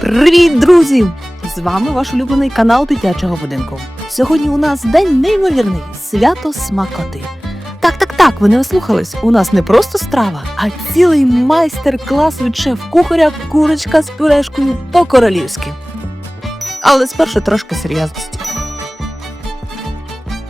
Привіт, друзі! З вами ваш улюблений канал дитячого будинку. Сьогодні у нас день неймовірний свято смакоти. Так, так, так, ви не ослухались. У нас не просто страва, а цілий майстер-клас від шеф-кухаря курочка з пюрешкою по-королівськи. Але спершу трошки серйозності.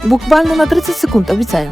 Буквально на 30 секунд обіцяю.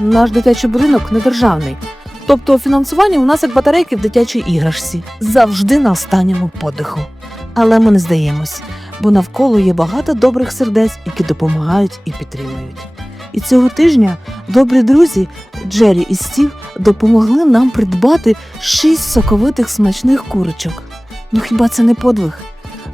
Наш дитячий будинок не державний. Тобто фінансування у нас як батарейки в дитячій іграшці. Завжди на останньому подиху. Але ми не здаємось, бо навколо є багато добрих сердець, які допомагають і підтримують. І цього тижня добрі друзі Джері і Стів допомогли нам придбати шість соковитих смачних курочок. Ну хіба це не подвиг?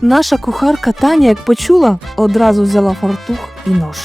Наша кухарка Таня, як почула, одразу взяла фартух і нож.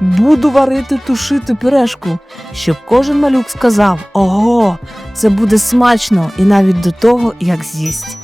Буду варити тушити пюрешку, щоб кожен малюк сказав: Ого, це буде смачно і навіть до того, як з'їсть.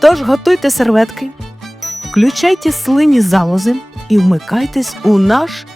Тож готуйте серветки, включайте слині залози і вмикайтесь у наш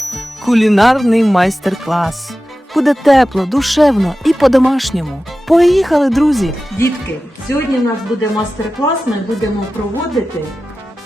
кулінарний майстер-клас. Буде тепло, душевно і по-домашньому. Поїхали, друзі! Дітки, сьогодні у нас буде мастер-клас. Ми будемо проводити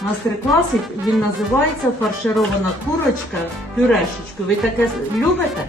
мастер-клас. Він називається фарширована курочка пюрешечку. Ви таке любите?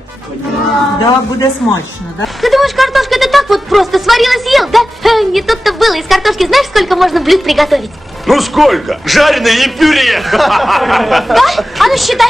Да, буде смачно, да? Ты думаешь, картошка так вот просто сварил и съел, да? Э, Не тут-то было. Из картошки знаешь, сколько можно блюд приготовить? Ну сколько? Жареное и пюре. Да? А ну считай.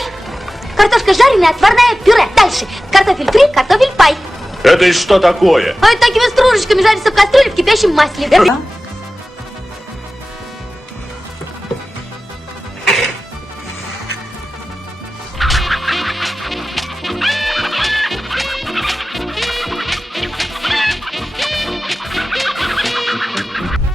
Картошка жареная, отварная, пюре. Дальше. Картофель фри, картофель пай. Это и что такое? А это такими стружечками жарится в кастрюле в кипящем масле. Да?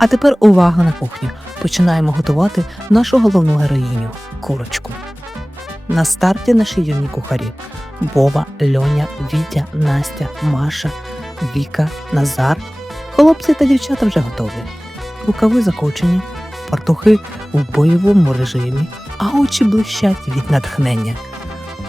А тепер увага на кухню. Починаємо готувати нашу головну героїню курочку. На старті наші юні кухарі: Вова, Льоня, Вітя, Настя, Маша, Віка, Назар. Хлопці та дівчата вже готові. Рукави закочені, фартухи в бойовому режимі, а очі блищать від натхнення.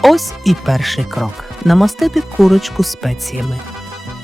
Ось і перший крок намастити курочку спеціями.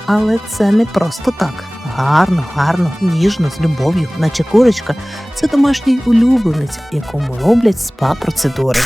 Але це не просто так. Гарно, гарно, ніжно, з любов'ю, наче курочка це домашній улюбленець, якому роблять спа-процедури.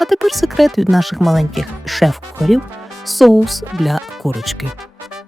А тепер секрет від наших маленьких шеф-кухарів соус для курочки.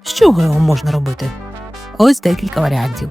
З чого його можна робити? Ось декілька варіантів.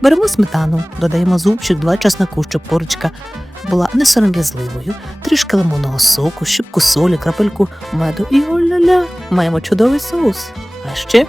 Беремо сметану, додаємо зубчик, два чесноку, щоб курочка була не сором'язливою, трішки лимонного соку, щупку солі, крапельку меду і оля-ля, маємо чудовий соус. А ще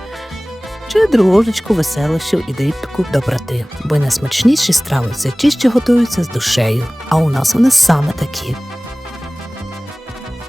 чи ложечку веселощів і дрібку доброти, бо найсмачніші страви це ті, що готуються з душею, а у нас вони саме такі.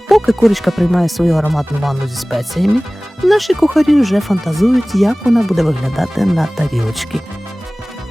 Поки курочка приймає свою ароматну ванну зі спеціями, наші кухарі вже фантазують, як вона буде виглядати на тарілочці.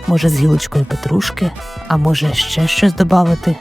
Може, з гілочкою петрушки, а може ще щось додати.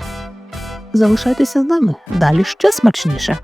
Залишайтеся з нами, далі ще смачніше.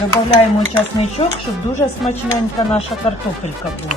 Додаємо часничок, щоб дуже смачненька наша картопелька була.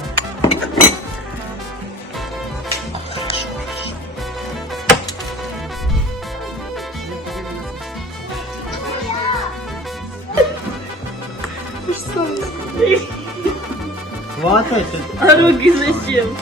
Хватайте. А руки зачем?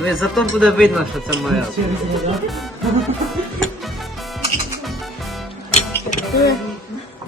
Ну і зато буде видно, що це моя.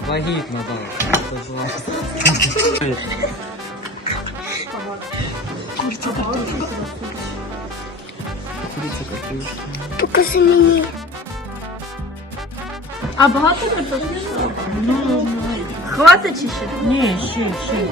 Вагітна, так. Це ж. Покажи мені. А багато картошки? Ну, хватить чи ще? Ні, ще, ще.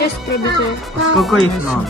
Я спробую. Сколько їх надо?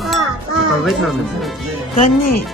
Типа буде? Та ні.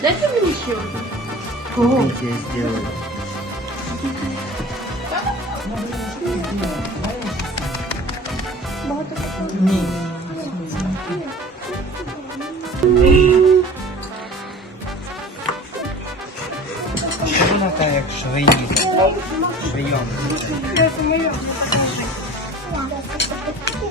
Дайте мені ще одну. Кого? Я сделаю. Вона така як швейні. Швейом.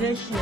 Де ще?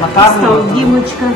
На каву? Став Дімочка.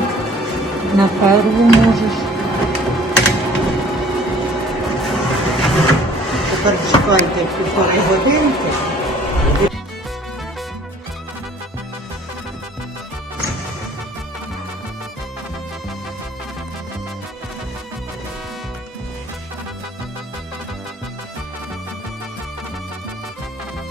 На первую можеш. Тепер чекайте півтори годинки.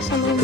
Hasan olmalı.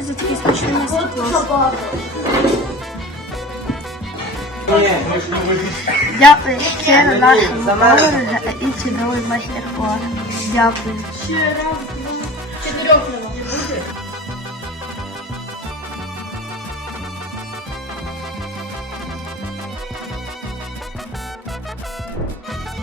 Дякую за такий смачний майстер-клас. Дякую щиро нашому колору і чудовий майстер-клас. Дякую. Ще раз. Чотирьох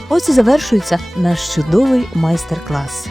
Ось і завершується наш чудовий майстер-клас.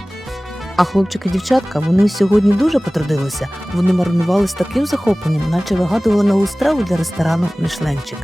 А хлопчики дівчатка вони сьогодні дуже потрудилися. Вони маринували з таким захопленням, наче вигадували нову страву для ресторану Мішленчик.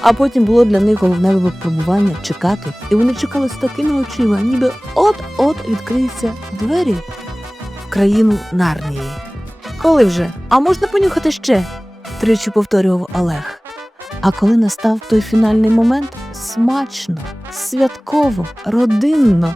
А потім було для них головне випробування чекати, і вони чекали з такими очима, ніби от-от відкриються двері в країну Нарнії. Коли вже? А можна понюхати ще? тричі повторював Олег. А коли настав той фінальний момент, смачно, святково, родинно,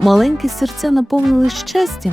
маленькі серця наповнили щастям,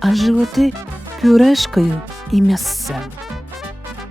а животи пюрешкою і м'ясцем.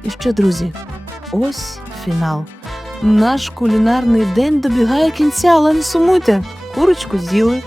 І що, друзі, ось фінал. Наш кулінарний день добігає кінця, але не сумуйте. Курочку з'їли,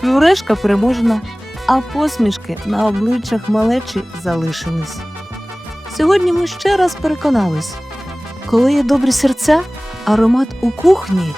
пюрешка переможена, а посмішки на обличчях малечі залишились. Сьогодні ми ще раз переконались, коли є добрі серця, аромат у кухні,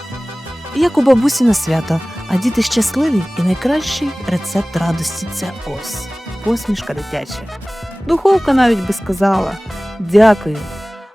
як у бабусі на свято, А діти щасливі і найкращий рецепт радості це ось посмішка дитяча. Духовка навіть би сказала дякую.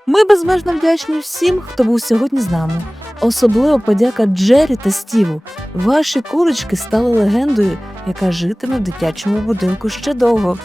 Ми безмежно вдячні всім, хто був сьогодні з нами. Особливо подяка Джері та Стіву. Ваші курочки стали легендою, яка житиме в дитячому будинку ще довго.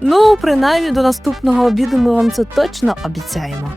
Ну, принаймні до наступного обіду ми вам це точно обіцяємо.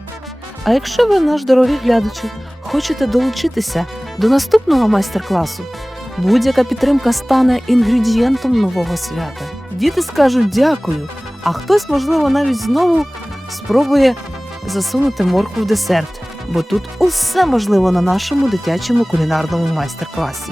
А якщо ви, наш дорогий глядачі, хочете долучитися до наступного майстер-класу, будь-яка підтримка стане інгредієнтом нового свята. Діти скажуть дякую, а хтось, можливо, навіть знову спробує засунути моркву в десерт, бо тут усе можливо на нашому дитячому кулінарному майстер-класі.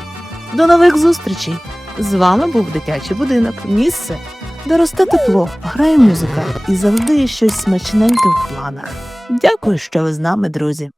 До нових зустрічей! З вами був дитячий будинок, місце, де росте тепло, грає музика і завжди є щось смачненьке в планах. Дякую, що ви з нами, друзі.